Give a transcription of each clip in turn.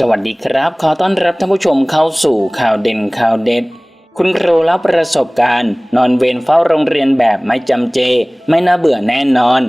สวัสดีครับ ขอต้อนรับท่านผู้ชมเข้าสู่ข่าวเด่นข่าวเด็ด คุณครูเล่าประสบการณ์ นอนเวรเฝ้าโรงเรียนแบบไม่จำเจ ไม่น่าเบื่อแน่นอน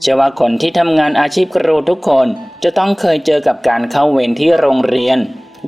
เชื่อว่าคนที่ทำงานอาชีพครูทุกคนจะต้องเคยเจอกับการเข้าเวรที่โรงเรียน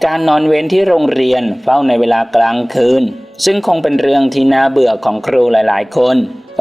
การนอนเวรที่โรงเรียนเฝ้าในเวลากลางคืน ซึ่งคงเป็นเรื่องที่น่าเบื่อของครูหลาย ๆ คน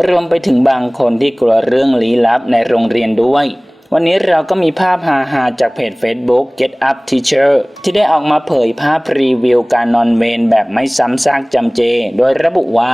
รวมไปถึงบางคนที่กลัวเรื่องลี้ลับในโรงเรียนด้วย วันนี้เราก็มีภาพฮาๆจากเพจ Facebook Get Up Teacher ที่ได้ออกมาเผยภาพรีวิวการนอนเวรแบบไม่ซ้ำซากจำเจ โดยระบุว่า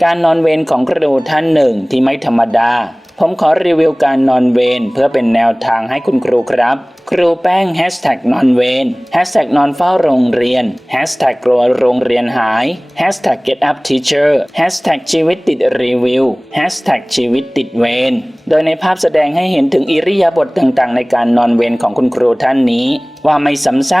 การนอนเวรของครูท่านหนึ่งที่ไม่ธรรมดา ผมขอรีวิวการนอนเวรเพื่อเป็นแนวทางให้คุณครูครับ ครูแป้งแฮชแท็กนอนเวรแฮชแท็กนอนเฝ้าโรงเรียนแฮชแท็กกลัวโรงเรียนหายแฮชแท็ก get up teacher แฮชแท็กชีวิตติดรีวิวแฮชแท็กชีวิตติดเวรโดยในภาพแสดงให้เห็นถึงอิริยาบถต่างๆ ในการนอนเวรของคุณครูท่านนี้ ว่าไม่ซ้ำซา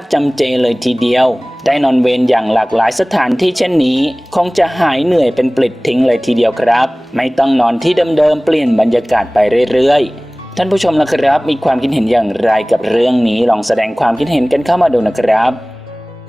กจำเจเลยทีเดียว ได้นอนเวรอย่างหลากหลายสถานที่เช่นนี้ คงจะหายเหนื่อยเป็นปลิดทิ้งเลยทีเดียวครับ ไม่ต้องนอนที่เดิมๆเปลี่ยนบรรยากาศไปเรื่อยๆท่านผู้ชมนะครับ มีความคิดเห็นอย่างไรกับเรื่องนี้ลองแสดงความคิดเห็นกันเข้ามาดูนะครับ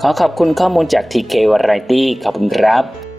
ขอขอบคุณข้อมูลจาก TK Variety ขอบคุณครับ